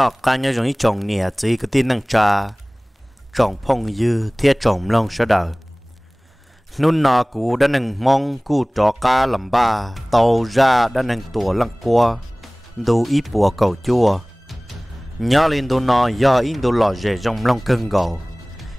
nọ cá nhớ giống như trồng nhẹ chỉ có tin năng trà. Trồng phong dư thiết trồng long sợ đời nôn nọ cú đã nâng mong cú trọ cá làm ba. Tàu ra đã nâng tua lăng qua đủ ý bùa cầu chua. Nhớ lên đồ nọ do in đồ lò rể trong long cân gầu.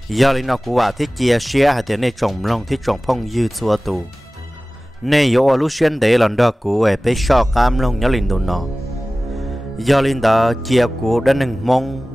Giờ lên nó cũ à thiết chia sẻ hay thế này trồng long, thiết trồng phong dư xua tù. Nên yếu à, lúc xuyên để lần đó cũ về bé sọ cam long, nhớ lên đồ nọ giờ lên đó chia cũ đã nâng mong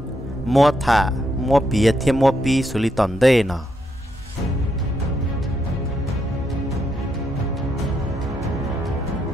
mua thả, mua bia thêm mua bi xử lý toàn đề nọ.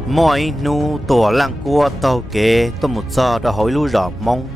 Mỗi nu tổ lăng cua tàu kế tôi một giờ đã hỏi lưu rõ mong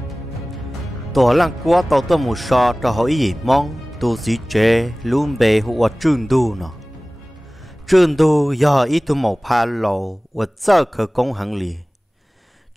tổ lăng cua tàu tôi một giờ đã hỏi gì mong tu sĩ chế luôn bề hụa trung đu nọ. Trung đu giờ ít tu một pha lầu và giờ khởi công hàng liền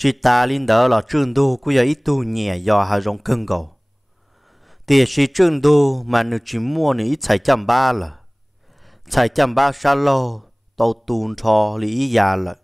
chỉ ta linh đỡ là trường đô cũng giờ ít tu nhẹ do hà rong cưng cầu. Tiền sĩ trường đô mà nữ chỉ mua nữ ít chạy chăm ba là. Chạy chăm ba sa lô, tàu tuôn cho lý già là.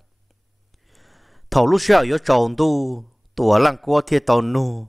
Thầu lúc sau có tròn đô tuổi lăng qua thiệt tàu nu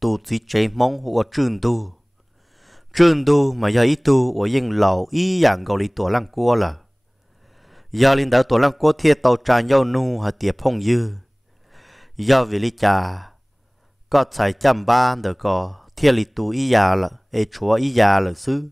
tu chỉ chế mong hụa trường đô trường đô mà giờ ít tu ở yên lầu ý dạng gọi lý tuổi lăng qua là. Giờ linh đỡ tuổi lăng qua thiệt tàu tràn nhau nu hà tiệp phong dư giờ vì lý cha. Có chạy chăm ba được có thiên lý tu ý già là ê chúa ý già là sư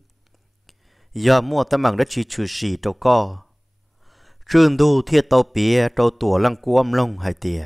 giờ mua tấm bằng đất chỉ trừ xì đâu có trường đu thiên tàu bia tàu tuổi lăng quan âm lông hay tiệt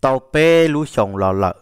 tàu bê lũ sòng lò lợ.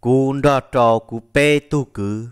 Cú đo trò cú bê tu cứ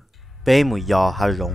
bê mùi giò hà rộng.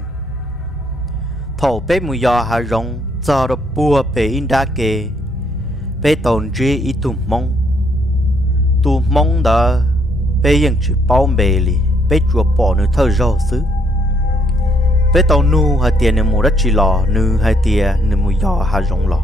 Thầu bê mùi giò hà rộng, cho đó bùa bê in đá kê bê tồn trí ít tù mong tù mong đó bê yên chỉ bao mê li bê chùa bỏ nữ thơ rò xứ. Bê tàu nu hà tiền nữ mù đất chỉ lò nữ hà tiền nữ mù giò hà rong lò.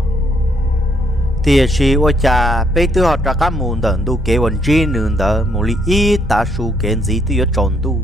Tiền chỉ ô cha bây giờ họ cá môn đợn du kế vận chi nửa đờ, mù li ý ta su kiến gì tôi tròn tu.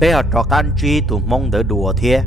Bây giờ cho các chi tụ mong đỡ đùa thiê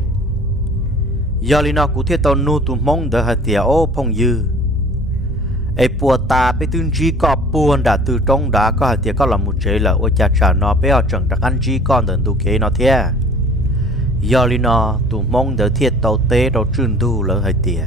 giờ lý nó cụ thể tao nu tụ mong đỡ hai tiền ô phong dư ai bùa ta bây tương chi có buồn đã từ trong đã có hạt tiệt có là một chế là ôi cha cha, nó bây giờ chẳng đặc ăn chi con đừng tu kế nó thế giờ lý nó tụ mong đỡ thiệt tàu tế đầu trơn tu lỡ hạt tiệt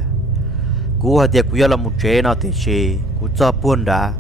cú hạt tiệt cú là một chế nó thì chỉ cú cho buồn đã.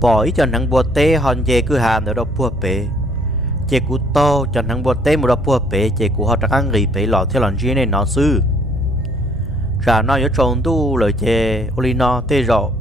Bỏ ít cho thằng bùa tế, hòn dê cứ hàn đỡ đâu bùa bể. Chế cú to cho thằng bùa tế một đâu bùa bể chế cú họ đặc ăn gì bể lọ theo lần chi này nó sư trả nó có tròn tu lời chế oli nó tê rộ.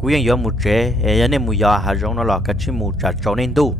Cú yên có một chế ấy nên mù giờ hà rong nó là cái chim một trả tròn nên tu.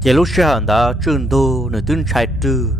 Chế lúc xưa hẳn đó trường tu nửa tương trai tư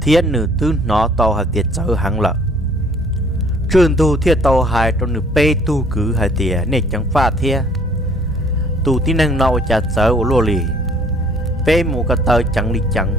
thiết nửa tương nó tàu hạt tiệt sợ hẳn lợ. Trường tu thiệt tàu hài trong nửa bê tu cứ hai tiệt nè chẳng pha thiệt tu tí năng nọ trả sợ ô lô lì. Bê mù cả tờ chẳng lì chẳng.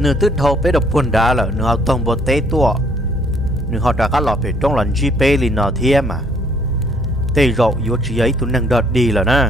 Nửa tức thâu bê độc buồn đá là nửa học tông bộ tế tua nhưng họ đã có lọ về trong lần GP lì nọ thiệt mà tê rộ yếu chỉ ấy tu nâng đợt đi là nè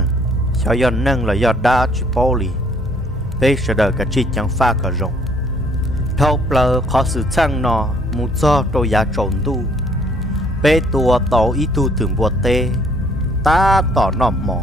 sao do nâng là do đá chỉ poli, lì. Sẽ đợi cả chi chẳng pha cả rộng. Thâu plờ khó sự chăng nọ mù cho tôi giá trộn tu. Bê tùa tàu ý tu tưởng bùa tê ta tỏ nọ mò.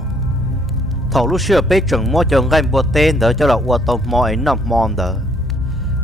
Thầu lúc xưa bê chẳng mò chẳng ngay bùa tê đỡ cho là ua tàu mò ấy nọ mòn đỡ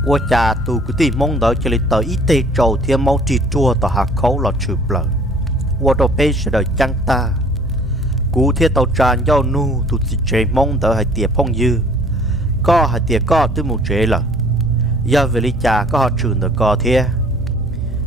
quá cha tu cứ tìm mong đợi cho lấy tờ ít tê trầu thiên máu trì chua tờ hạt khấu lọ trừ bờ. Ua đồ bê sẽ đợi chăng ta? Cú thiết tàu tràn giao nu tu chỉ chế mong đợi hay tiệp phong dư. Có hay tiệp có tư một chế là giờ về lý cha có họ trừ được có thế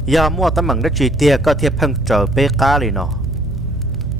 giờ mua tấm bằng đất chỉ tia có thiệp phăng trở bê cá lì nọ.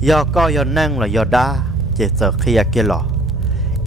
Giờ có giờ năng là giờ đa chỉ sợ khi à kia lọ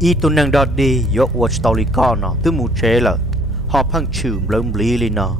ít tu năng đó đi yo watch tàu lì con nọ từ một chế là họ phăng chửm lông lì lì nọ.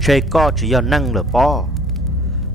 Chế có chỉ giờ năng lửa bỏ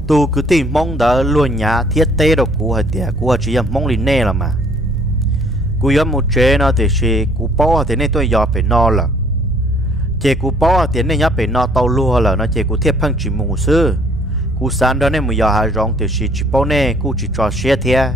tu cứ tìm mong đỡ luôn nhà thiết tế đâu của hai tia của chỉ giờ mong lì nè là mà. Cú giờ một chế nó thì chỉ cú bỏ thì nên tôi giờ phải no là chế cú bỏ thì này nhá phải nó tàu lúa là nó chế cú thiệp phăng chỉ mù sư. Cú san đó này mù giờ hà rong thì chỉ chỉ bỏ nè, cú chỉ cho xe thế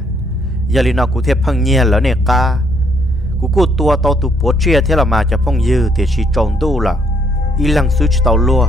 giờ li nó cú thiệp phăng nhẹ là nè ca cú cú tua tao tu bố chia thế là mà cho phong dư thì chỉ tròn đu là. Y lăng sư cho tàu lua.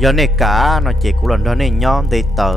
Giờ này cả nó chỉ cú lần đó này nhon để tờ.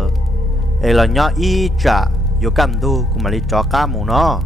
Ấy là nhon y trả, vô cầm đu cũng mà đi cho cá mù nó.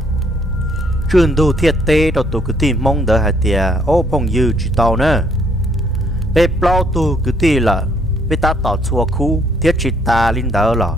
Trường đô thiệt tế đó tu cứ tìm mong đợi hai tia ô, phong dư chỉ tao nữa bê plau tu cứ tì là, bê ta tỏ chùa khu, thiết chỉ ta linh đỡ là.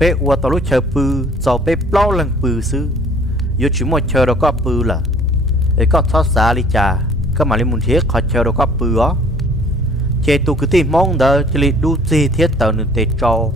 Bê ua tao lúc chờ bự cho bê plau lần bự xứ yêu chỉ một chờ đó có bự là. Ấy có thoát xa đi cha có mà lên muốn thiết họ chờ đó có bự á. Chế tu cứ tìm mong đỡ chỉ li đu gì thiết tao nên tê cho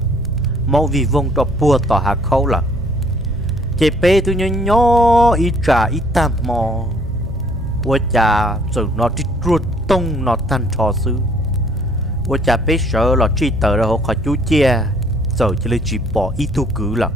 mau vì vong cho bùa tỏ hạ khâu là. Chế bê tu nhỏ nhỏ ít trả ít tam mò. Wo cha sự nó chỉ ruột tông nó tan trò sư wo cha bê sợ là chỉ tờ rồi họ chú chia giờ chỉ lấy chỉ bỏ ít tu cứ là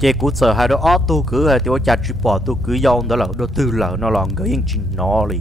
chế cú sở hai đó auto cứ hay tiêu chặt cha bỏ tu cứ yong đó là đôi tư lợ nó lòng cái yên trình nó li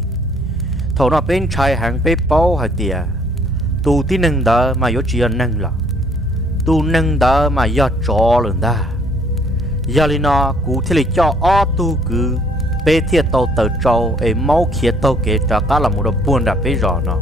thầu nó bên trái hàng bê bao hay tiề tu tí nâng đó mà yếu chỉ nâng là tu nâng đó mà do cho lần đó giờ li nó cú thế là cho auto cứ bê thiệt tàu tờ trâu ấy máu kia tàu kế cho cả là một đồ buồn đã bê rõ nó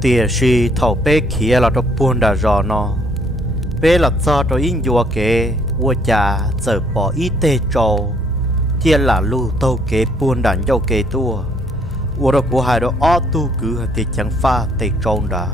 tiền si thầu bê kia là đồ buồn đã rõ nó bê là cho đồ in dùa kế vua cha giờ bỏ ít tê trâu thiên là lu tàu kế buồn đã dâu kế tua vua đồ của hai đồ ô tu cứ thì chẳng pha tê trâu đã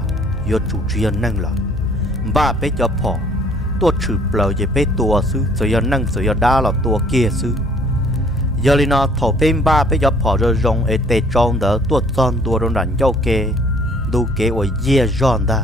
yếu chủ trì năng là ba bê cho bỏ ตัวถือเปล่าจะไปตัวซื้อจะยอนั่งจะยอด้าเราตัวเกียซื้อยอลินาถอเป็นบ้าไปยอพอจะรงเอเตจองเดอตัวจอนตัวโดนดันเจ้าเกดูเกว่าเยี่ยจอนได้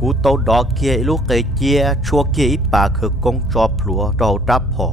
cú tàu đó kia lúc cái chia chua kia ít bà khử công cho plúa đầu đáp họ.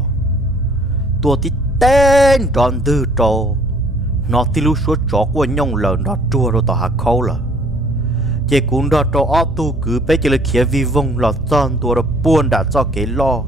Tua tí tên tròn tư trâu, nó tí lúc số chó của nhông lờ nó chua rồi tỏ hạ khâu lờ. Chỉ cũng đó trò ó tu cứ bé chỉ là kia vi vong là tròn tua đó buôn đã cho cái lo.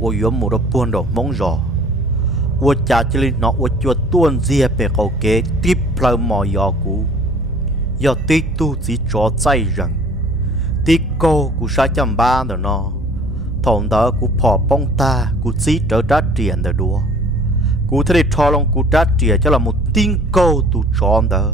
Ô yếm mù đó buôn đó mong rõ ô cha chỉ là nó ô chua tuôn dìa bề cầu kế tiếp lâu mò yò cú. Yò tí tu chỉ chó chay rằng tiếc cô của sa chăm ba đó nó. Thòng đó của phò bông ta, của xí trở ra triển đó đùa. Của thế đi cho lòng của ra triển cho là một tiếng câu tu chọn đó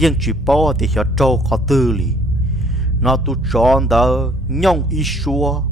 nhưng chỉ bỏ thì cho trâu khó tư lý. nó tu chọn đó nhông ý xua.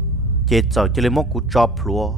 Chế sợ cho lấy mốc của cho plua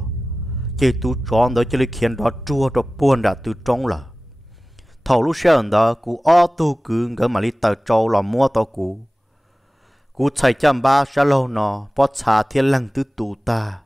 chế tu chọn đó cho lấy khiến đó chua đó buồn đã tu trống là thầu lúc xe đó của ô tu cứ ngỡ mà đi tờ trâu là mua tao cũ cú chạy chăm ba xa lâu nọ, bó xà thiên lăng tứ tù ta.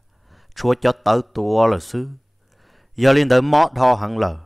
Chúa cho tớ tù là sư giờ lên tới mõ thọ hẳn lờ.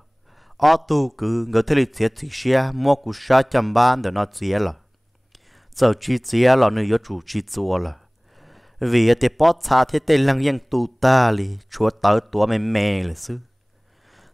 Ở tu cứ người thế lịch chết thì xe mua cú xa chăm ba để nó chia là giờ chi chia là nơi yếu chủ chi chua là vì thế bó xà thế tê lăng yên tù ta li chúa tớ tù mê mê là sư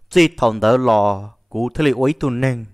chỉ thòng tớ lò, cú thế lịch ấy tu neng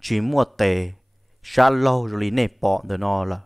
chỉ mua tề, xa lâu rồi lý nè bỏ để nó là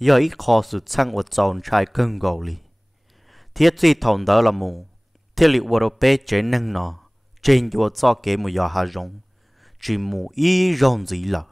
giờ ít khó sự sang ở trong trái cơn gầu lì. Thiết chỉ thằng đó là mù thiết lịch ở đâu bé chế năng nó trên chỗ cho kế một giờ hà rong chỉ mù ý rong gì là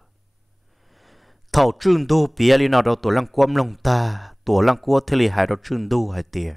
thầu trương đô bia li nào đó tổ lăng quâm lòng ta tổ lăng qua thiết li hai đó trương đô hai tiề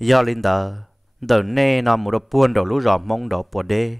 giờ linh đó đợt nè nó một đồ buôn đồ lũ rò mong đồ bò đê.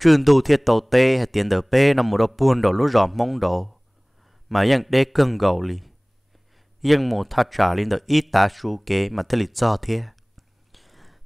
Trương đô thiết tàu tê hay tiền đợt bê nó một đồ buôn đồ lũ rò mong đâu mà yang đế cưng gầu li yang một thà trả lên được ít tá su kế mà thế lịch cho thế.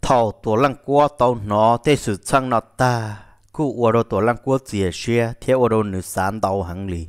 Thầu tổ lăng qua tàu nó, thế sử sang nó ta. Cụ ua đồ tổ lăng qua dìa xe thế ua đồ nữ sán tàu hằng lì.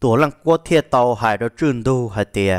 Tổ lăng qua thế tàu hải đó trường đô hải tìa.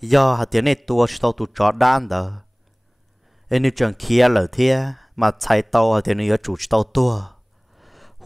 Do hải tìa này tua tàu tụ chó đan đó nên chẳng kia lỡ thế mà chạy tàu hải tìa này ở chủ tàu tua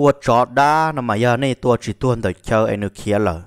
hùa chó đa nó mà giờ này tua chỉ tuân được anh nữ kia lỡ.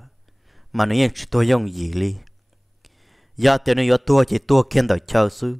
Mà nó chỉ tua dùng gì li giờ thì nó ở tua chỉ tua kiên được chờ sư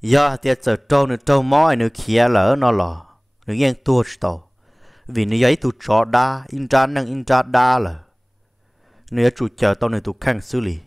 giờ thì giờ trâu nữa, trâu anh nữa kia lỡ nó lò. Nữa nghe tua tàu vì nó giấy tụ chó đa in ra năng, in ra đa là nếu chủ chờ tao nữa tụ khăn xử lý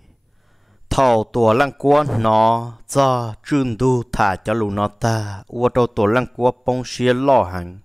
thầu tua lăng quan nó, cho trương đu thả cho lù nó ta. Ua đâu tua lăng quan bông xia lo hàng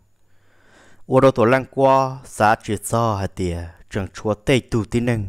ô đô tổ lăng qua xã chỉ cho hạt tiề trường chúa tây tu tin nâng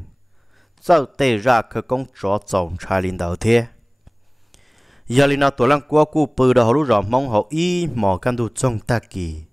sau tây ra cơ công chó chồng trai linh đầu thế giờ linh na tổ lăng qua cụ bự đó lúc rõ mong họ y mò căn tu trong ta kỳ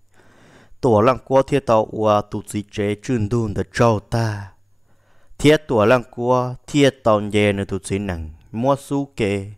tổ lăng qua thiết tàu qua tu sĩ chế chuyên đun để trâu ta thiết tổ lăng qua thiết tàu nhẹ nữa tu sĩ nặng mua su kê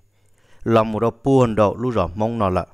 lòng một đồ buồn đồ lúc rõ mong nó lại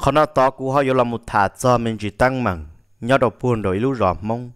khó nó to cú họ yêu là một thả cho mình chỉ tăng mặn nhớ đầu buồn đổi lũ rõ mong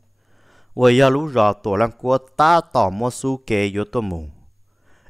vì giờ lũ rõ tổ lăng của ta tỏ mua su kê yếu tổ mù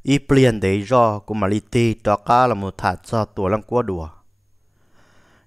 y plien để do của mà li ti đó cả là một thả cho tổ lăng của đùa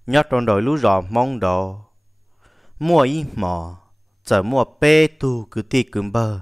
nhớ trong đổi lũ rõ mong đồ mua y mò chở mua bê tu cứ ti cứng bờ,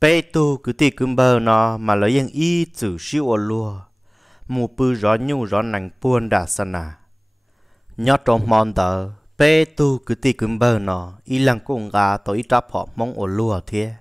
bê tu cứ ti cứng bờ nó mà lấy yên y chữ siêu ở lùa mù pư rõ nhu rõ nành buôn đã sanh à nhớ trong mòn tờ, bê tu cứ ti cứ bơ nó y lăng cũng gà tổ y trap họ mong ở lùa thế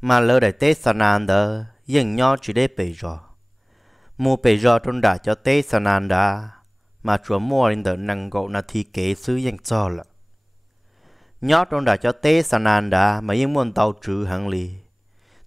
mà lỡ đại tế sa nà tờ yên nhớ chỉ để bề rò. Mua bề rò trong đã cho tế sa nà đã mà chúa mua lên tờ năng gỗ na thi kế sứ yên cho là nhớ trong đã cho tế sa nan đã mà yên muốn tàu trừ hàng lì.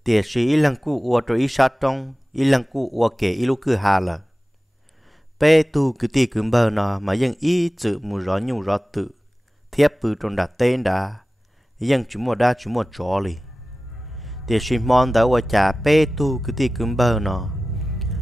Tiệt sĩ y lăng cụ ua cho y sát trong, y lăng cụ ua kể y lúc cứ hà là bê tu cứ tì cứ bờ nó mà dân y chữ mù rõ nhu rõ tự. Thiếp bự trong đặt tên đã dân chú một đa chú một chó lì. Tiệt sĩ mòn đã qua trả bê tu cứ tì cứ bờ nó,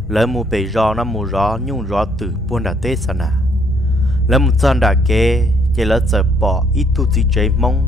lỡ mù bể rõ nó mù rõ nhu rõ tự buôn đặt tên sa nà. Lỡ mù chân đã kê chỉ lỡ giờ bỏ ít tu chỉ chế mong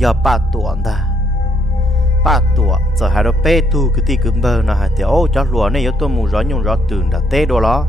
giờ ba tuổi ta ba tuổi giờ hai đứa bé tu cứ tì cứ bờ nó hai tiểu ô cho lúa này yếu tôi mù rõ nhung rõ tự đã tê đồ đó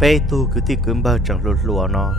bé tu cứ ti cứ bơ chẳng lụt lụa nó.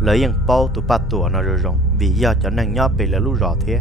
Lấy những bao tu ba tuổi nó rồi rong vì do cho năng nhóc bị lỡ lũ rõ thế.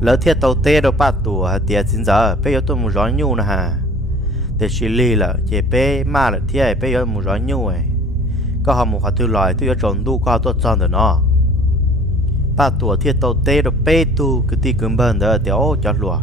Lỡ thiệt tàu tê đâu ba tuổi tiệt xin giờ bé yếu tôi muốn rõ nhu nè hà để xử lý là chế bé ma là thiệt, bé yếu muốn rõ nhu ấy. Có họ một hạt thứ loại tôi yếu trộn đu qua tôi chọn được nó. Ba tuổi thiệt tàu tê đâu bê tu cứ ti cứ bơ đó thì ô cho lụa.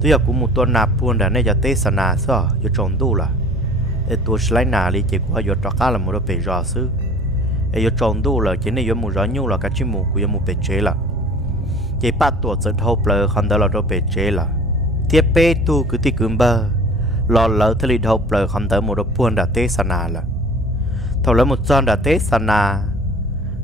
tôi cũng một tuần nạp buồn đã nên cho tê sana sao yếu chọn đu là e tôi slide nà li chỉ qua yo cho cá là một đôi bể rõ sư e yo tròn đủ là chỉ nên yo một rõ nhu là cái chim mù của yo một bể chế là chỉ ba tuổi dẫn hộp là không đó là đôi bể chế là tiếp bê tu cứ ti cứng bờ lo lỡ thế li hộp là không đó một đôi buồn đã tê sana là thầu lỡ một chân đã tết sana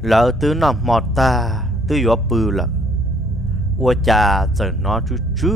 lỡ tứ nằm mọt ta tứ yo bự là ua cha giờ nó chú chú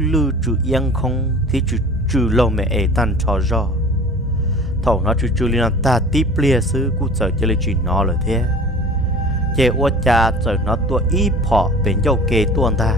lưu chú yên không thì chú chú lâu mẹ ấy tan cho rồi thầu nó chú chú liên ta tiếp lia sư, cú sở chơi lên chuyện nó rồi thế. Chế ua cha sở nó tua y phỏ bên dâu kê tuôn ta.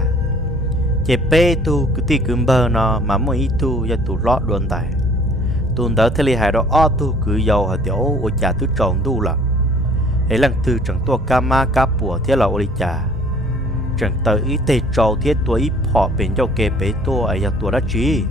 Chế bê tu, cứ tì cứ bơ nó, mà mỗi ít tu ya tu lót luôn tài. Tuần đỡ thế li hài đó, o tu cứ giàu hả tiểu ô cha tu tròn tu là ấy lần từ chẳng tua ca ma ca bùa thế là ô li cha. Chẳng tới ý tê trâu thế tua y phỏ bên cho kê bế tua ấy tua đã chi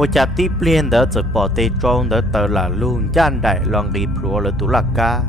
ô cha tiếp liên đỡ giờ bỏ tê trâu đỡ tờ là luôn chan đại lòng đi pro là tu lạc ca.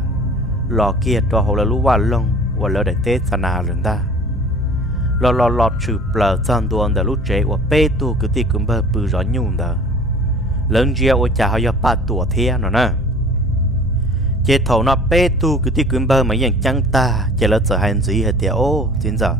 Lò kia cho họ là lú vào lông, và lỡ đại tê sana lần ta lò lò lò chụp lờ chân tuần đỡ lúc chế và bê tu cứ tì cũng bơ bự rõ nhung đỡ. Lớn chia ô chả họ ba tuổi thế nó nè chế thầu nó bê tu cứ tí cứng bơ mấy dạng trắng ta chế lỡ sợ hành gì hết tiệt ô chính giờ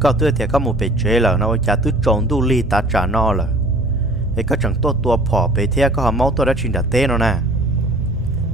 có tôi thì có một bề chế là nó chả tôi trộn tu ly ta trả nó là ấy có chẳng tua tua phỏ bề thế có họ máu tôi đã chuyển đặt tên nó nè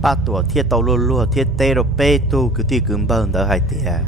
ba tuổi thiết tàu luôn luôn thiết tê rồi bê tu cứ tí cứng bơ đỡ hai tiệt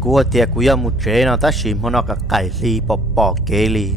cua tiệt cua một chế nó ta xìm nó cả cải ly bỏ bỏ kế ly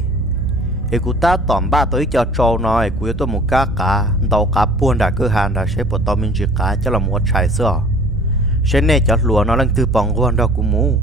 thì cụ ta tóm ba tới cho trâu nói cụ tôi một cá cá đầu cá buôn đã cứ hàng đã sẽ bắt tao mình chỉ cá cho là một trái sữa sẽ nè cho lúa nó lên từ bóng quan đó cụ mù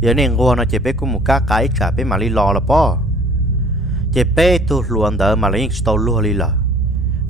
giờ nên quan nó chỉ biết cụ một cá cá trả biết mà đi lò là po chỉ bé tu lúa đỡ mà lấy tàu lúa đi là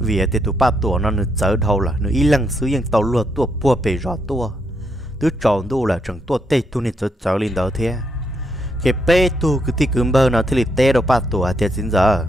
vì thế tu ba tuổi nó nữa chở đầu là nữa ít lăng sử dụng tàu lúa tua bùa bể rõ tua tứ tròn đu là chẳng tua tê tu nên chở chở lên đó thế. Cái bé tu cứ tí cứ bơ nó thì lì tê đâu ba tuổi thì chính giờ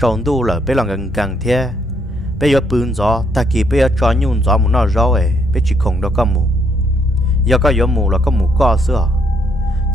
tròn tu là bé lòng gần gần thế. Bé giờ bún gió, ta kỳ bé giờ cho nhung gió muốn nó gió ấy bé chỉ không đâu có mù. Giờ có giờ mù là có mù co sữa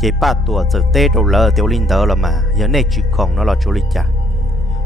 chỉ ba tuổi giờ tê đầu lỡ tiểu linh đỡ là mà. Giờ này chỉ còn nó là chỗ linh cha,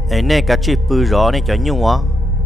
ấy này cả chỉ bự rõ này cho nhung á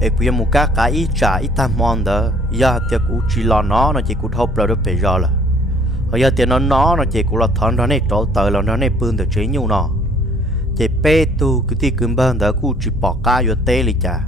ấy bây một cá cá ít trả ít tam mòn đó giờ thì cũng chỉ lo nó nó chỉ cũng thâu là được bây giờ là. Bây giờ tiệc nó nó nó chỉ cũng là thằng đó này chỗ tờ là nó này bưng được chế nhiều nó. Chỉ bê tu cứ tí cứ bưng đó cũng chỉ bỏ cá vô tê li cha,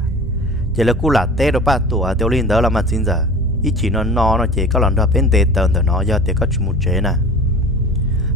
chỉ là cũng là tê đó ba tuổi tiểu linh đỡ là mà xin giờ. Ít chỉ nó nó nó chỉ có lần đó bên tê tờ đó nó giờ thì có chỉ một chế nè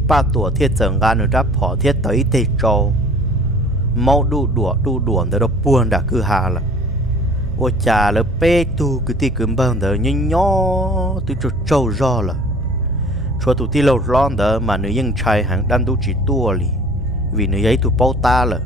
ba tuổi thiết 整 gan nữa đã bỏ thiết tới tê trâu mau đu đùa đu đùa để đó buồn đã cứ hà là ô cha là bé tu cứ ti cứ bằng đó nhớ nhỏ từ chỗ trâu ra là cho tụi ti lâu lon đó mà nữ nhân trai hàng đan tu chỉ tua li vì nữ ấy tụ bao ta là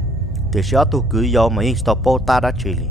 thì sẽ tụ cứ do mà những stop bao ta đã chỉ li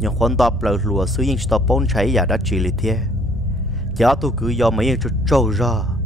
nhưng khoan đọc là lùa sử những stop bao cháy giả đã chỉ li thế chả tụ cứ do mà nhân chỗ trâu ra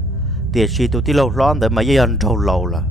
thì chỉ tụ tí lâu lon để mà dân trâu lâu là.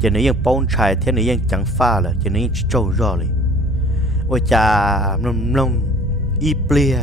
Chỉ nữ yên bông cháy thế nữ yên chẳng pha là. Chỉ nữ yên trâu rõ li ôi cha nông nông y plia.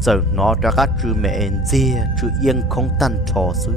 Giờ nó đã các chữ mẹ em chia, chữ yên không tan trò sư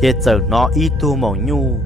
giờ giờ nó y tu màu nhu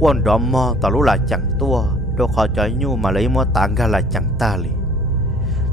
quan đó mò tao lúc là chẳng tua. Đâu khó cho nhu mà lấy mò tàng ra là chẳng ta lì.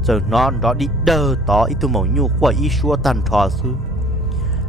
giờ nó đó đi đơ tỏ y tu màu nhu qua y xua tan trò sư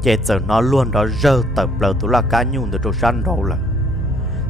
giờ sợ nó luôn đó rơ tập lờ tụ là cá nhu được trâu san đâu là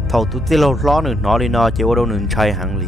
thầu tụ tiêu lâu ló nữa nó đi nó chế ô đâu nữa chạy hàng lì.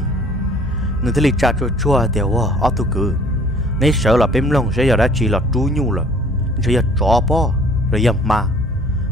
Người thế lì trả chua chua, tiểu wow ở tu cứ nếu sợ là bếm lông sẽ giờ đã chỉ là chú nhu là sẽ giờ chó bó, rồi giờ mà.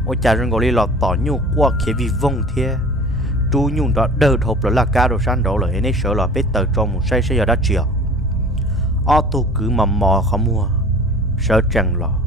Ô cha, rừng gọi là tỏ nhu qua khi vì vong thế chú nhu đó đỡ thộp là là cá đồ san đổ là nếu sợ là bết tờ trong một say sẽ giờ đã chiều ở tu cứ mà mò khó mua. Sợ chẳng lọ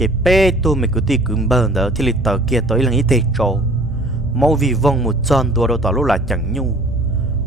chế bê tu mình cứ tì cứ bờ đó thì lịch tờ kia tới là nghĩ thế trò mau vì vong một chân đua đâu tỏ lúc là chẳng nhu.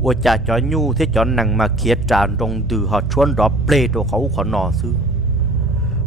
Ô cha cho nhu, thế cho nàng mà kia tràn trong từ họ chuan rõ play đồ khẩu khó nọ sư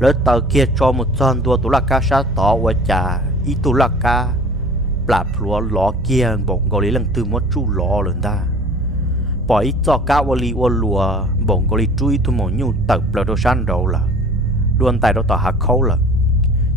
lỡ tờ kia cho một chân đua tụ là ca sa tỏ ô cha ý tụ là ca. Bà plúa ló kia bỗng gọi lần từ mất chú ló lần ta. Bỏ ít cho cá ô li ô lùa bỗng gọi chui thu mỏ nhu tập là đồ san đầu là. Luôn tay đó tỏ hạ khâu là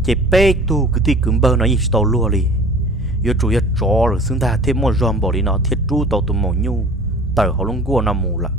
chỉ bé tu cái thì cứng bơ nó gì tàu lúa li yo chủ yo chó rồi xứng ta thêm một giòn bỏ đi nó thiết tru tàu tụm mổ nhu. Tờ họ luôn gua nằm mù lạ.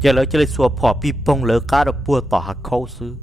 Giờ lỡ chơi lấy xua phò pi bông lỡ cá đập bua tỏ hạt khâu xứ.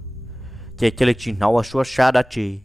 Giờ chơi lấy chuyện nó và xua xá đã chỉ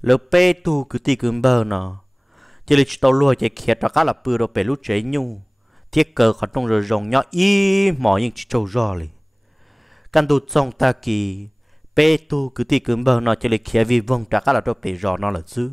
lỡ bé tu cái thì cứng bơ nó. Chơi lấy tàu lúa chơi khét ra cá là bự rồi bể lút chế nhu. Thiết cơ khỏi trong rồi rồng nhỏ y mỏ nhưng chỉ trâu rò li căn đồ trong ta kì bê tu cứ ti cứ bơ nó cho lịch khía vì vong trả cá là rồi bê rò nó là chứ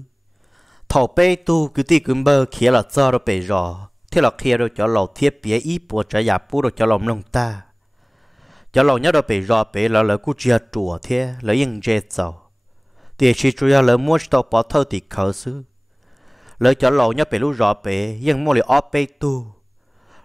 thầu bê tu cứ ti cứ bơ khía là cho rồi bê rò, thế là khía rồi cho lầu thiết bia ý bùa trả giả bù rồi cho lòng lòng ta. Cho lầu nhớ đâu bị rò bị là lỡ cú chia chùa thế, lỡ yên dễ giàu thì chỉ chủ yếu lỡ mua cho bỏ thơ thì khờ xứ. lỡ cho lầu nhớ bị lú rò bị yên mua liền óp bê tu.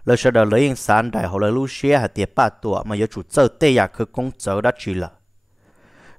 Lỡ sau đó lỡ yên sản đại họ lỡ lú xia hạt tiệp ba tuổi mà giờ chủ chơi tê giả cứ công chơi đã chỉ là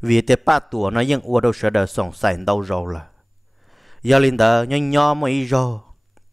vì thế ba tuổi nó vẫn ua đâu sẽ đó sống sành đâu rồi là. Giờ linh đó nhỏ nhỏ mấy rồi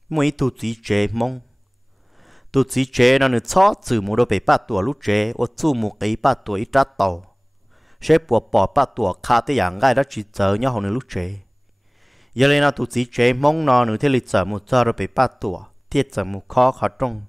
mấy tu chỉ chế mong. Tu chỉ chế nó nữa chó từ một đôi bể ba tuổi lúc chế ở chú một cái ba tuổi ít tàu. Sẽ bỏ bỏ ba tuổi khá tới dạng gai đã chỉ chờ nhau hồi nữa lúc chế giờ này nó tu chỉ chế mong nó nữa thế lịch chờ một giờ đôi bể ba tuổi thiết chờ một khó khó trong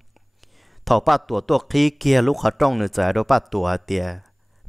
thọ ba tuổi tuổi khi kia lúc khó trong nữa chờ đôi ba tuổi tiệt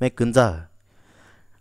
mấy cứng giờ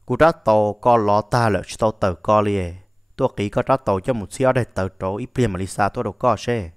cú ra tàu có lọ ta là tàu tàu có liền tôi kỹ có ra tàu cho một xe để tàu trổ ít tiền mà lisa tôi đâu có xe.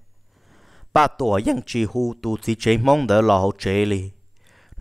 Ba tuổi vẫn chỉ hu tu chỉ chế mong đỡ lò hậu chế li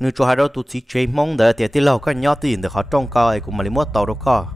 nếu cho hai đó tu chỉ chế mong đỡ thì thì lò có nhớ tiền được họ trong coi cũng mà lấy mua tàu đâu có.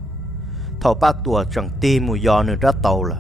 Thầu ba tuổi chẳng tìm mùi giò nữa ra tàu là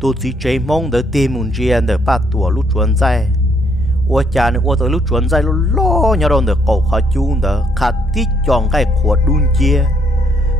tu chỉ chế mong đỡ tìm mùi riêng đỡ ba tuổi lúc chuẩn dây 我家呢，我这里转在了老鸟的狗卡中的，卡地装盖火 dun 街，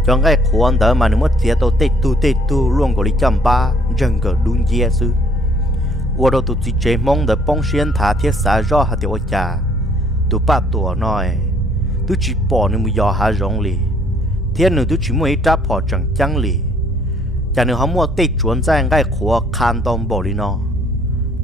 装盖火的嘛，你们接到得都得都乱过里讲吧，整个 dun 街是，我都都直接蒙的帮先他贴啥绕下的我家，都把多耐，都只 bỏ 你们要下容里，天呢都只么一扎跑整江里，家呢好么得转在盖火看到玻璃呢。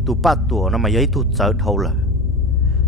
Tu ba tuổi mới nó mà giấy tu sợ thâu là.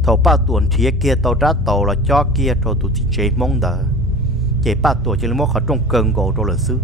Thầu ba tuổi thì kia tàu ra tàu là cho kia cho tu chị chế mong đỡ. Chế ba tuổi chỉ là một họ trong cơn gỗ rồi là xứ.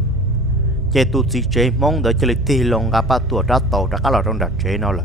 Chế tu thì chế mong đỡ chỉ là tì lòng gặp ba tuổi ra tàu ra các là trong đặt chế nó là.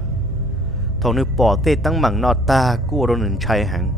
Thầu nữ bỏ tê tăng mặn nó, ta cua đâu nên chạy hàng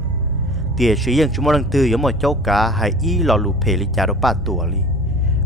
tiền sử dụng chúng lần tư giống một cháu cả hay ý lò lụp phê lý cha đó ba tuổi li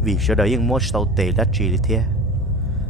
vì sợ đợi những mua sầu tệ đã chỉ li thế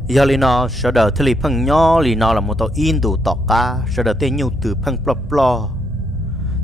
giờ li nó sợ đợi thế li phăng nhỏ li nó là một tàu in đủ tọt cá sợ đợi tên nhiều từ phăng plo plo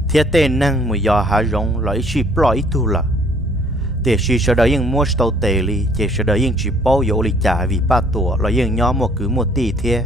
thế tên năng một giờ hạ rong lại chỉ plo ít thu là. Thế chỉ sợ đợi những mua tàu tệ li chỉ sợ đợi những chỉ bao yếu li trả vì ba tuổi là những nhóm một cứ một tỷ thế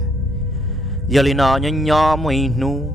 giờ li nó nhỏ nhỏ mùi nu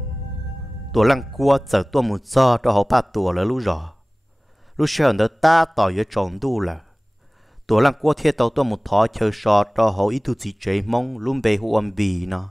tua lăng cua chở tua một giờ cho họ ba tuổi là lú rõ lú sợ đỡ ta tỏ yếu chồng đu là tua lăng cua thiết tàu tua một thọ chờ sọ cho họ ít tu chỉ chế mong luôn bề hu âm bì nó.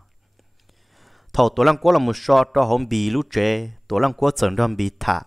Thầu tua lăng cua dạ là một sọ cho họ bì lú chế tua lăng cua dần đâm bì thả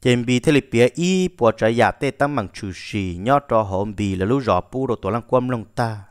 chém bì thế là bia y bỏ trái giả tê tăng bằng chữ xì nhớ cho họ bì là lú rõ pu đồ tua lăng cua lông ta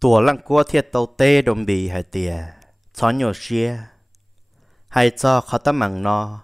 tua lăng cua thiết tàu tê đồng bì hay tiề chó nhỏ xia hay cho khó tâm mạng nó.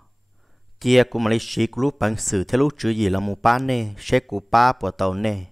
Kia của malaysia lấy sĩ của lúc bằng sự theo lúc chữ gì là một ba nè sẽ của ba của tàu nè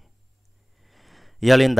giờ lên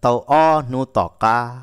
tàu o nu tỏ ca.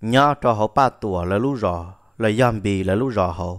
Nhớ cho họ ba tuổi là lũ rò, là yam bì là lũ rò họ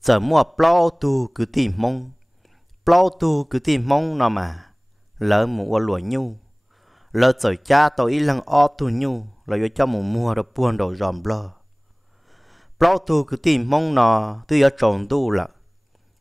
giờ mua plau tu cứ tìm mong plau tu cứ tìm mong nào mà, lỡ mua lúa nhu. Lỡ giờ cha tàu ít lần o tu nhu, là cho mù mua được buôn đồ ròm lo. Bao tu cứ tìm mong nó tôi ở trồng tu là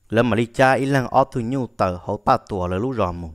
là mà đi cha ít lần o tu nhu, tờ hậu ba tuổi là lũ rồi mù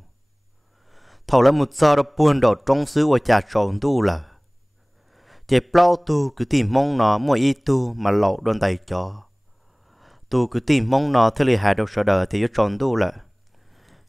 thầu là một giờ đó buồn đỏ trong xứ của cha tròn tu là. Chỉ bao tu cứ tìm mong nó, mỗi ít tu mà lộ đòn tay cho. Tu cứ tìm mong nó, thế là hai đầu sợ đời thì ở tròn tu là.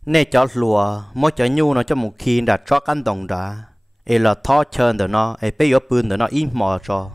Nè cho lùa, mỗi cho nhu nó cho một khi đã cho ăn đồng đã ấy là thọ chân đó nó ấy bây giờ bươn đó nó im mò cho.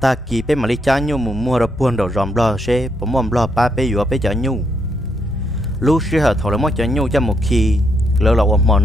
Ta kỳ bây mà lấy cha nhu mù mua ra buồn đỏ ròm lo xe bỏ mồm lo ba bây giờ bây chả nhu. Lúc xưa thầu là mỗi cho nhu cho một khi, lỡ là mò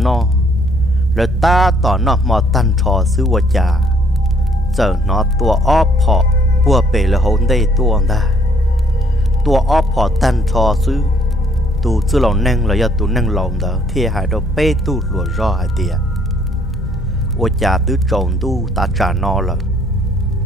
แล้วตาต่อนอกมอตันทอซื้อวจาเจอนอตัวอ้อพอพัวเปละหงได้ตัวได้ตัวอ้อพอตันทอซื้อตูซื้อรางน่งเลยตูนั่งหลงเด้เที่หายเราเป้ตูหลัวรอหาเดียวจาตื้อจงตู้ตาจานอเลย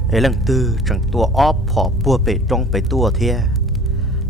ไอ้ลังตื้อจังตัวอ้อพอพัวเปจ้องไปตัวเทีย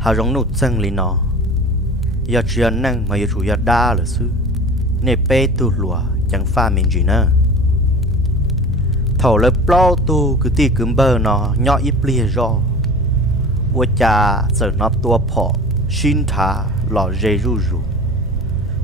หาร้องนุดซังลีนออยาเชียนนั่งมาอยู่ชูยาด้าหรือซื้อในเป้ตูหลัว chẳng pha mình gì nữa. Thầu lấy plau tu, cứ tì cứng bờ nó, nhỏ ít lìa rõ vua cha giờ nó tua phọ xin thả lọ rê ru ru.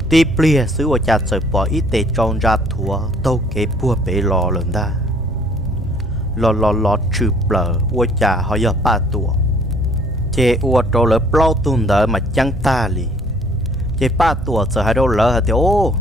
Tì lìa sứ vua cha giờ bỏ ít tệ trong ra thua, tâu kế bua bể lò lần ta lò lò lò trừ bờ, ua cha họ giờ ba tuổi chế ua trâu lỡ plau tu đỡ mà chẳng ta lì. Chế ba tuổi giờ hai đâu lỡ hả thì ô?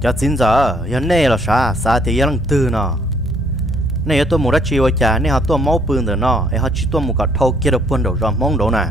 Cho xin giờ giờ này là sa, sa thì giờ lăng tư nọ. Này tôi muốn ra chiều chả này họ tôi máu bươn rồi nọ. Ấy họ chỉ tôi một cái thâu kia được buôn đầu rồi mong đầu nè.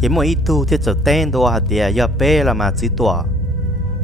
Chỉ một ít tu thì sự tên đồ hạt tiền giờ bé là mà chỉ tuổi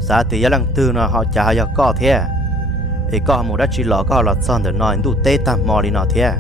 sa thì giờ lăng tư nọ họ chả giờ có thế. Thì có một đất chỉ lọ có là son nó, anh đủ tê tam mò đi nó thế.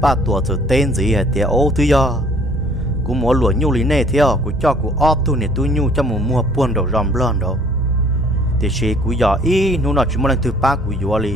Ba tuổi từ tên gì hạt thế ô thứ giờ cũng mua lúa nhu lý này theo cũng cho cũng ót tu này tu nhu cho một mua buôn đầu ròm lon đó thì chỉ cú giờ ý nụ nọ chỉ muốn lần thứ ba cú vừa li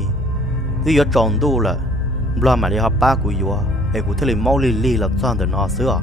thứ giờ tròn đủ là lo mà đi học ba cú vừa ấy cú thấy là mau li li là toàn để nó sữa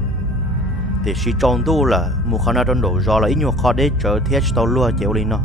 thì chỉ tròn đủ là mu khăn ở trong đồ rõ là ít nhiều khó để trở thiết tàu lúa chịu li nó.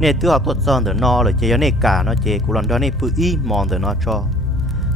Nè, thứ học tuột toàn từ nó là chơi nè cả nó chơi của lần đó nè phụ y mòn từ nó cho.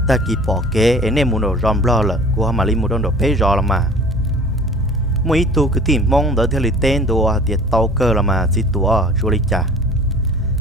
Ta kịp bỏ kế ấy nè muốn đồ rom lo là, của mà li trong đồ bé rõ là mà. Mỗi tu cứ tìm mong đỡ theo lịch tên đồ thì tàu cơ là mà chỉ tua chú lịch chả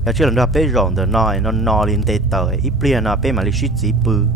cái chuyện đó bé rõ từ nó nó nó lên tê tờ ít bia nó bé mà li shit chỉ bự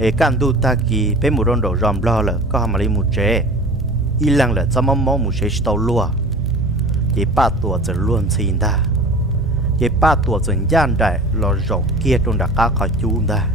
ấy can tu ta kỳ bé muốn đồ rom lo là có mà li muốn chế y lăng là cho mong mong muốn chế tàu lúa chỉ ba tuổiจะล้วนxin ta chế ba tuổi dần gian đại lò rộng kia trong đặc cá khỏi chú ta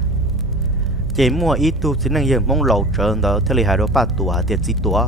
chế mua ít tu xin năng dân mong lầu trơn đó thế là hai đứa ba tuổi tiệt gì tuổi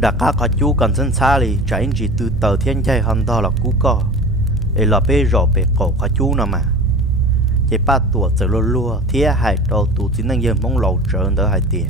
đặc cá khỏi chú cần sân xa li trái chỉ từ tờ thiên chạy hơn đó là cú co để là bê rổ bê cổ khỏi chú nó mà. Chế ba tuổi giờ lua lua thế hai đầu tu xin năng dân mong lầu trơn đỡ hai tiền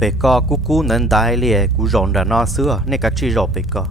bê co cú cú nên đại liề cú rộn đã nó xưa nên cả chi rổ bê co.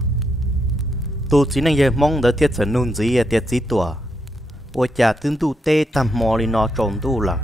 Tu chỉ năng dân mong đỡ thiết sản nôn gì à, tiết gì tuổi ôi cha tương tu tê tam mò đi nó trộn tu là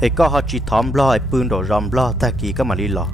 ấy có họ chỉ thòm lo ấy bưng đồ ròm lo, ta kỳ có mà đi lo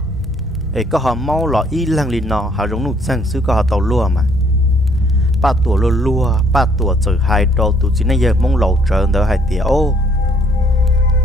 ấy có họ mau lo y lăng đi nó họ giống nút sang xứ có họ tàu lúa mà ba tuổi lô lúa ba tuổi từ hai đồ tu chỉ nên giờ mong lầu trở đỡ hai tỷ ô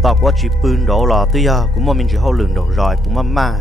tao có chỉ bưng đó là tuy giờ, cũng mà mình chỉ hậu lường đồ rồi, cũng mà mà.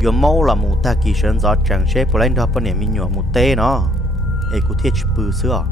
Giờ mau là một ta kỳ sơn gió chẳng xếp lên đó bên này mình nhỏ một tê nó. Ấy cũng thiết bự xưa.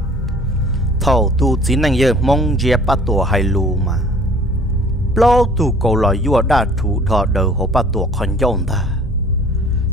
Thầu tu chỉ nay giờ mong giờ ba tuổi hay lù mà. Lo tu cầu lại vua đã chủ thọ đầu họ ba tuổi còn dòng ta.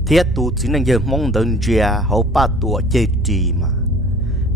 Thiết tu chỉ nay giờ mong đơn giờ họ ba tuổi chơi trì mà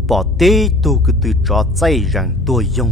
bỏ tê tu cứ từ cho say rằng tôi dùng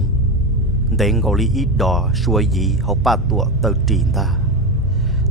để ngồi lý ít đó xuôi gì họ ba tuổi tự trình ta.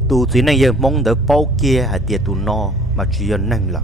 Tu chỉ này giờ mong đỡ bao kia hay tiệt tu no mà chỉ năng là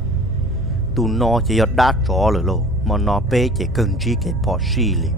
tu no chỉ đã cho rồi lô mà nó bé chỉ cần chỉ cái bỏ xì liền.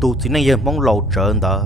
Tu chỉ này giờ mong lâu chờ đó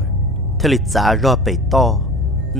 thế lịch giả ra bể to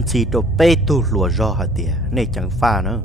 chỉ đồ bé tu lùa ra hay tiệt này chẳng pha nữa.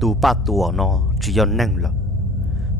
Tu ba tuổi nó chỉ giờ năng lực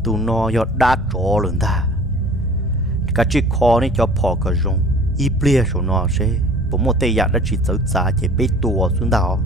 tu nó do đã trọ luôn ta. Cái chiếc kho này cho bỏ cái rong y bia số nó sẽ bố một tay đã chỉ 走 giá chỉ bé tua xuống đó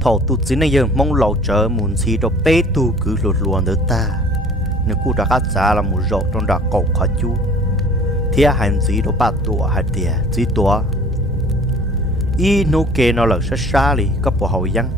thầu tu chỉ này giờ mong lâu chờ muốn xí đồ bê tu cứ lột luồn được ta. Nếu cô đã cắt giá là một rộ trong đó cầu khó chú. Thì hành gì đồ bát tuổi hay tiền chỉ tuổi y nô kê nó là sát xa đi, có bộ hậu dân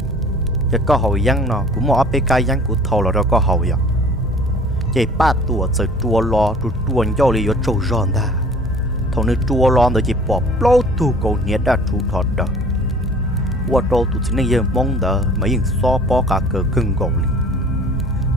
cái có hậu dân nó cũng một bê cái dân của thầu là đó có hậu dân chạy ba tuổi từ chua lo rồi chua nhau li yo trâu giòn ta thằng nữ chua lo từ chạy bỏ lâu tu cầu nhẹ đã chủ thọ đó qua trâu tụi xin nên mong đỡ mà những so bỏ cả cơ cưng gồng li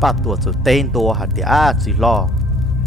ba tuổi từ tên tuổi hạt thì à chỉ lo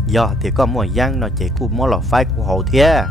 giờ thì có mọi giang nó chạy cụ mỏ lò phai của hậu thế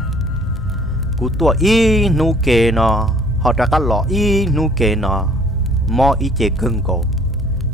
cụ tuổi y nu kề nó họ đã cắt lọ y nu kề nó mỏ y chạy cưng cầu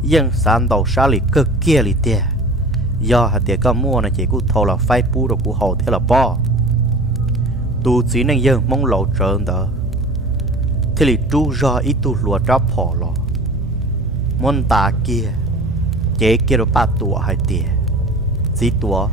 dân sản đầu xa lì cực kia lì tiền giờ hạt tiệt, có mua là chỉ cụ thầu là phai pu đồ cụ hồ thế là bỏ. tu chỉ nên dân mong lộ trơn đó thế thì chú do ít tu lùa tráp họ lo. môn tà kia, chế kia đồ ba tùa hai tiệt gì tùa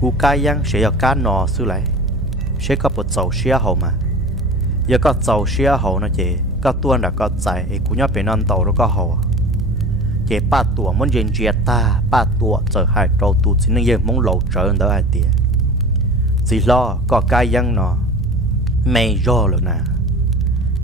cụ cá yang sẽ ở cá nò xứ lại sẽ có một dầu xe hồ mà. Giờ có dầu xe hồ nó chỉ, có tuôn là có chạy cụ nhớ bên non tàu nó có hồ à chế ba tuổi muốn dành chia ta, ba tuổi trở hai trâu tu chỉ nên yên muốn lâu trở đỡ hai tiền chỉ lo có cái yang nọ mày do rồi nè.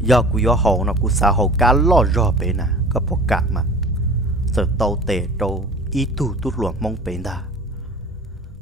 Do của yo hậu nó của xã hậu cá lo do bé nè. Có bộ cả mà. Giờ tàu tệ trâu, ý tu tu luộc mong bé nè.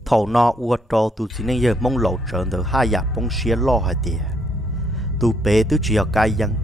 Thầu nó ua trâu tu chỉ nên yên mong lâu trở đỡ hai nhà bông xía lo hai tiền tu bé tu chỉ có cái dân.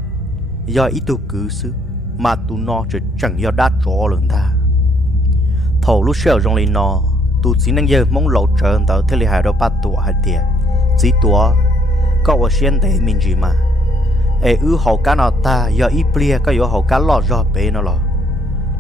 Do ý tu cứ sư mà tu nó chỉ chẳng do đã trò lần ta thầu lúc xưa trong lên nó tu chỉ năng giờ mong lâu chờ tới thế là hai đôi ba tuổi hai tiền chỉ tuổi có ở xuyên thế mình gì mà. Ê, ư hậu cá nào ta giờ ít bia có giờ hậu cá lọt ra bể nó lọ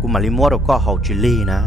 cũng mà li mua đâu có hậu chỉ li nè.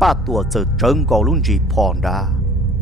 Ba tuổi giờ trơn cầu luôn gì phòn ra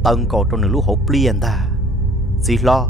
tân cầu trong nửa lúc hậu bia ta. Chỉ lo.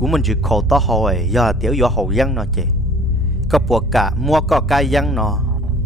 Cũng mình chỉ khổ to hậu ấy giờ tiểu giờ hậu dân nó chứ có bộ cả mua có cái dân nó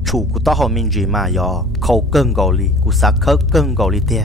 chủ của to hậu mình chỉ mà giờ khẩu cơn cầu li cũng sát khớp cơn cầu li tiền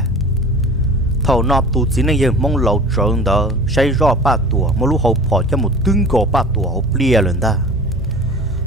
thầu nọ tụ chỉ nên giờ mong lâu trơn đó xây rõ ba tuổi mà lúc hậu bỏ cho một tương cổ ba tuổi hậu bia lần ta.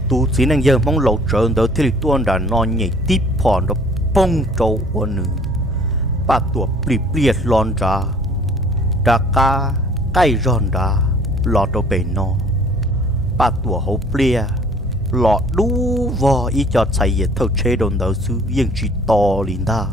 Tụ chỉ nên giờ mong lâu trơn đó thì tuôn đã nọ nhảy tiếp bỏ nó bông trâu ở nữa ba tuổi bì bia lon ra đã cá cây ròn ra lọt đồ bể nó ba tuổi hậu bia lọt đu vò ý cho chạy về thâu chế đồn đầu sư yên chỉ to liền ta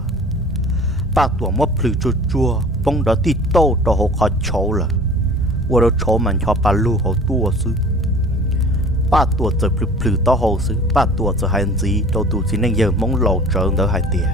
ba tuổi mất phứ chua chua bông đó thì tô đó họ khó chấu là và đó chấu mình cho ba lu họ tua sư ba tuổi giờ phứ phứ đó họ sư ba tuổi giờ hành gì đâu tụ chỉ nên giờ mong lầu trơn đó hai tiền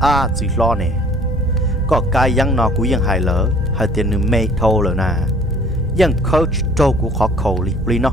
à chỉ lo nè có cái yang nó cũng ยัง hài lỡ hai tiền nữa mê thâu rồi nè yang coach đâu cũng khó khẩu li li nó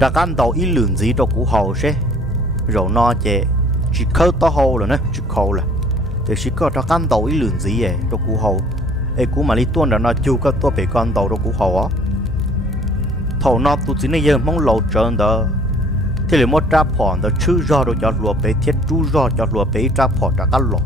ra căn đầu ít lượng gì đó cũng hậu sẽ? Rồi nó chè, chỉ khâu to hậu rồi nè, chỉ khâu là. Thì chỉ có ra căn đầu ít lượng gì vậy cho cũng hậu ấy cũng mà đi tuôn là nó chưa có tôi bị con đầu cho cũng hậu á. Thầu nó tụi chỉ này giờ mong lâu trơn đó thì là một trap phòn đó chữ do đồ cho lúa bể thiết, chú do cho lúa bể trap phòn ra căn lọ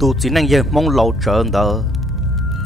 tụi chỉ này giờ mong lâu trơn đó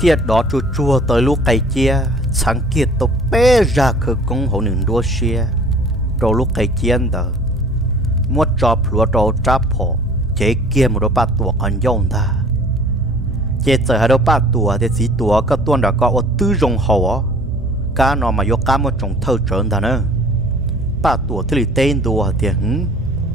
thiệt đó chua chua tới lúc cây chia sáng kia tôi bé ra khờ công hồ nương đua xe trò lúc cây chiến đó một trò lúa trò trap phòn chế kia một đôi ba tuổi còn dông ta chế trời hai đôi ba tuổi thì chỉ tuổi có tuôn đã có ở tư rồng hậu cá nó mà vô cá một trồng thơ trơn ta nữa ba tuổi thì tên tuổi thì hứng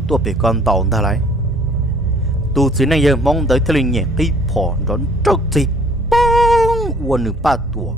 tuổi bị con tàu ta lại, tu chỉ nên giờ mong tới thế linh nhẹ cái phò đón trâu gì bông uốn nửa ba tuổi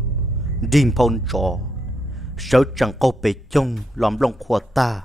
đinh phong trò sợ chẳng có bề chung làm lòng khoa ta.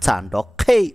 Chán đó khê.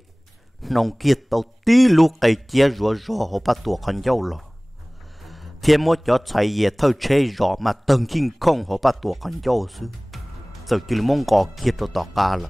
Nông kia tàu tí lu cây chia rùa rùa hồ bà tùa con dâu lò. Thiên mô cho chạy về thơ chê rõ mà tầng kinh không hồ bà tùa con dâu sư giờ chỉ mong gò kia tàu tỏ ca lò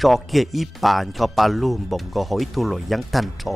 cho kia ít bàn cho bà luôn bồng gò hỏi thu lội yang thanh trò.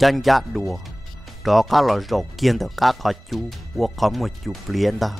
Dân dạ đùa. Đó cá lò rổ kiên được cá khó chú và khó một chú liền đó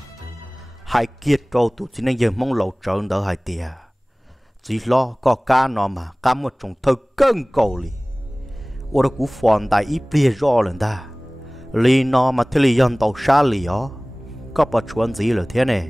hai kia trâu tụ chỉ nên giờ mong lẩu trơn đỡ hai tia chỉ lo có cá nó mà, cá một trong thơ cân cầu li ô đó cú phòn tại ít bia rõ lần ta. Li nó mà thế li dân tàu xa li ó. Có bà chuẩn gì là thế này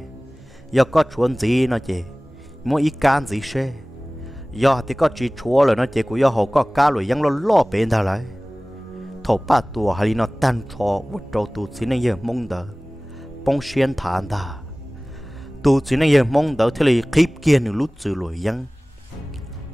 giờ có chuẩn gì nó chị mỗi ít can gì xe giờ thì có chỉ chúa là nó chị của giờ họ có cá rồi vẫn lo lo bên ta lại. Thổ ba tua hay nó tan cho một trâu tu chỉ nên giờ mong đỡ. Bông xuyên thản ta tu chỉ năng giờ mong đỡ thế là khiếp kia nữa lút sự lỗi dân.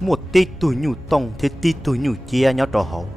Một tí tuổi nhu tông, thế tí tuổi nhu chia nhau trò hậu.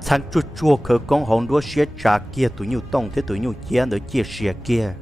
Sáng chua chua khởi con hồn đua xia trà kia, tuổi nhu tông, thế tuổi nhu chia đỡ chia xia kia.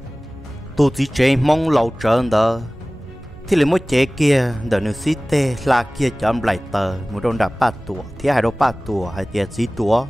Tu chỉ chế mong lâu trở đỡ thì lấy mỗi chế kia đỡ nửa xí tê là kia cho em lại tờ. Một đồn đạp ba tuổi thì hai đô ba tuổi hai tiền xí tuổi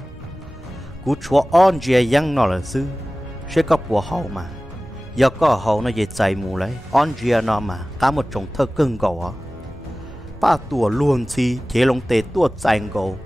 cú chúa on dìa yang nó là sư sẽ có của hậu mà giờ có hậu nó về chạy mù lấy on dìa nó mà cả một chồng thơ cưng cầu á ba tuổi luôn chi chế lông tê tua chạy cầu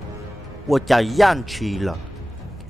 của cha yan chi là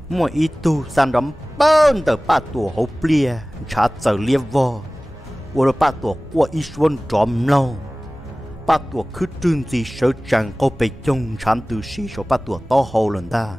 mỗi ít tu san đấm bơn tờ ba tuổi hậu bia trả giờ liệp vô của ba tuổi của ít xuân trộm lâu ba tuổi cứ trương gì sợ chẳng có bị chung chán từ sĩ số ba tuổi to hậu lần ta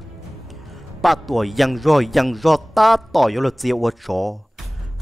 ba tuổiยังรอยยังรอตาต่อย了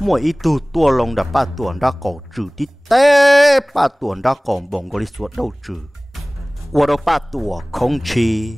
mỗi ít tu tua lòng đã ba tuần đã cổ trừ tí té ba tuần đã cổ bồng gọi suốt đâu trừ. Qua đó ba tuần không chi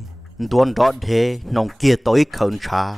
tuần đó thế nông kia tối khẩn trà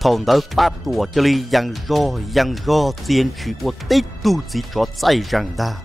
thòng tới ba tuần cho li yang rô yang rô tiền chỉ của tích tu chỉ cho say rằng ta.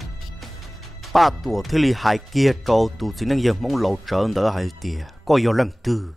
Ba tuần thế li hai kia cho tu chỉ năng giờ mong lâu trở đỡ hai tiền có yêu lần tư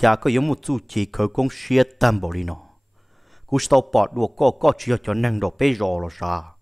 chả có yêu một chút chỉ khởi công xia tam bảo đi nó cú sau bỏ đùa có có chia cho năng đồ bê rò là sao?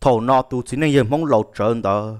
Thầu nọ tu chỉ nên giờ mong lâu trở đỡ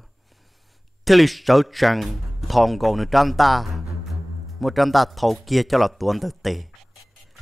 thế li sợ chẳng thòng gầu nữa trăm ta, một trăm ta thầu kia cho là tuần tới tệ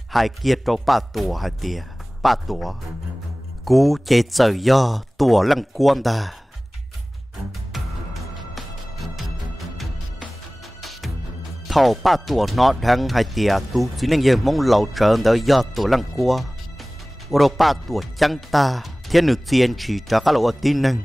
hai kia trâu ba tuổi hai tia ba tuổi cú chế sợ do tuổi lăng quan ta. thầu ba tuổi nó đang hai tia tu chính anh yên mong lâu chờ đỡ do tuổi lăng qua ô đồ ba tuổi chẳng ta, thiên nữ tiên chỉ cho các lộ tin năng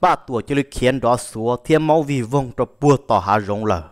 ba tuổi chỉ lịch khiến đó xua, thiên máu vì vong cho bua tỏ hạ rộng lờ.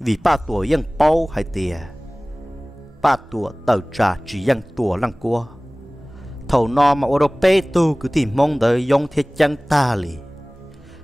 Vì ba tuổi yên bao hai tia ba tuổi tàu trà chỉ yên tuổi lăng qua thầu nó mà ô đồ tu cứ tìm mong đợi dòng thiết chẳng ta liền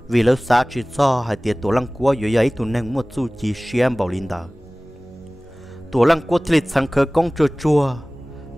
vì lâu xa chỉ cho hai tiệt tổ lăng cua dưới ấy tụi nàng một chú chỉ xem bảo linh đạo tổ lăng cua thì sang khởi công chua chua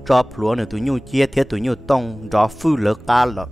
cho phùa nữa tụi nhu chia thế tụi nhu tông rõ phu lỡ ta lợ.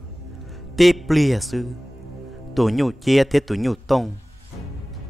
Tê plia à sư? Tụi nhu chia thế tụi nhu tông.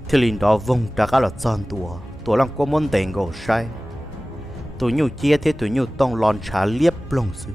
Thì linh đó vong trả cả là tròn tùa, tổ lăng cua môn tiền gỗ sai. Tụi nhu chia thế tụi nhu tông lon trả liếp lông sư.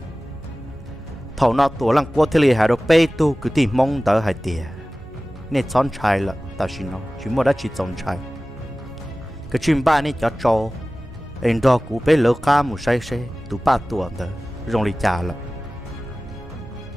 Thầu nọ tổ lăng cua thì linh hai đồ bê tu cứ tìm mong đỡ hai tiệt nè, chọn trái là ta xin nó. Chỉ mua đã chỉ chọn trái. Cái chuyện ba này cho cho. Anh đó cú bé lỡ cá một say xe tụ ba tuổi đó rong đi trả là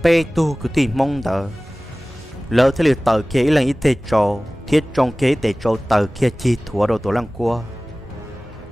bé tu cứ tìm mong đó lỡ thế liệu tờ kia là ít thế cho, thiết trong kế để cho, tờ kia chi thua đồ tổ lăng qua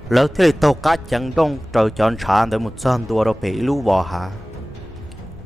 lỡ thế liệu tàu cá chẳng đông, trời chọn trả để một chân đua đồ bị lũ bò hả?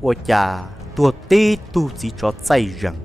Ôi chà tua tí tu chỉ cho say rằng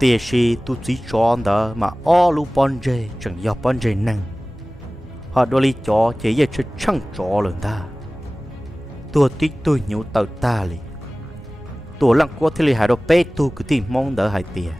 tiền sĩ tu chỉ chọn đó mà ô lu bon dê chẳng dọc bon dê năng. Họ đôi lý cho chỉ dạy chơi chẳng chó lần ta tua tích tôi nhủ tàu ta lì. Tua lăng qua thế lì hai đồ bê tu cứ tìm mong đỡ hai tiền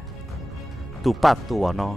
tu ba tua nó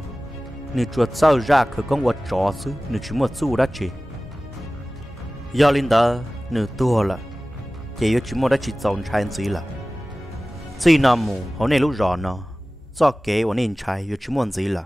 nếu chuột sao ra khởi con vật chó xứ nếu chỉ một xu đã chỉ do linh đó nếu tua là chỉ yêu chỉ một đã chỉ dòng trái gì là chỉ nằm mù họ nay lúc rõ nó cho kế ổn nên chạy yêu chú muốn gì là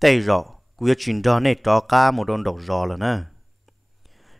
tây cô quý chuyện đó này cho cả một đòn đồ rõ là nè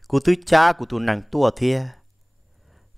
cô tứ cha của tu nàng tua thia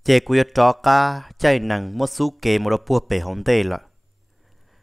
chế cô yêu cho cả, chạy nàng mất số kế một đòn bùa bể hồng tê là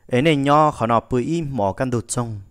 ấy này nho khó nọ bự im mỏ căn đồ trông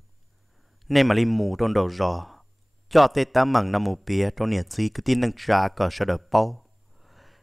nên mà lim mù đòn đồ rõ cho tê tá mẳng nằm một bia trong nhiệt gì cứ tin năng trà cờ sợ đỡ bao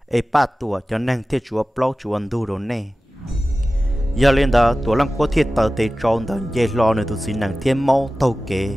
ấy ba tuổi cho năng thiết chúa bao chú ăn đồ đồ này giờ lên đó tổ lăng có thiết tờ tê tròn đó dễ lo nữa tụi xin nàng thiên mau tàu kế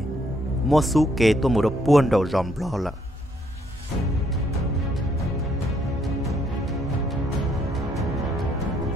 mua số kế tôi một đợt buôn đầu ròm lo là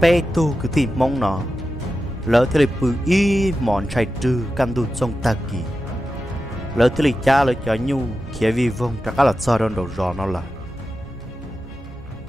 bé tu cứ tìm mong nó. Lỡ thì lại bự y, mòn chạy trừ căn đun sông ta kỳ. Lỡ thì lại cha lỡ cho nhu kia vì vong chắc là sao đơn đầu rò nó là.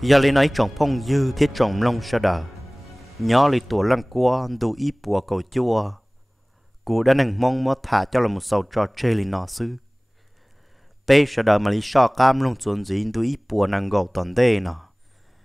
Giờ lên nói chọn phong dư, thiết trồng long sao đời nhỏ lì tuổi lăng qua đủ y bùa cầu chua cụ đã nâng mong mơ thả cho là một sầu trò chơi lì nọ sư bây giờ đời mà lý so cam luôn chuẩn gì đủ y bùa năng gầu toàn đê nọ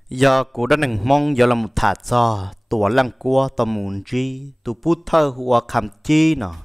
giờ cụ đã nâng mong giờ là một thả cho tuổi lăng qua tâm muốn chi tụ bút thơ hùa khám chi nọ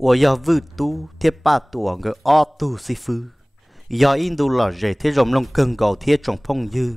ủa giờ vư tu thiết ba tuổi người o tu si phư. Giờ in tu là rể thế rộng lòng cưng gầu thiết trong phong dư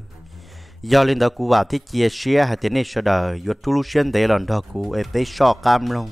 do lên đó cú vào thiết chia sẻ hay thế này sau đó yết tu lu xuyên để lần đó cú ấy bé so cam luôn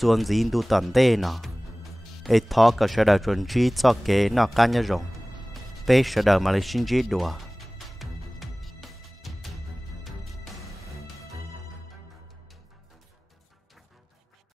chuẩn gì in tu tận thế nó ấy thọ cả sau đó chuẩn chỉ cho kế nó cá nhá rộng. Bé sau đó mà lấy xin chỉ đùa.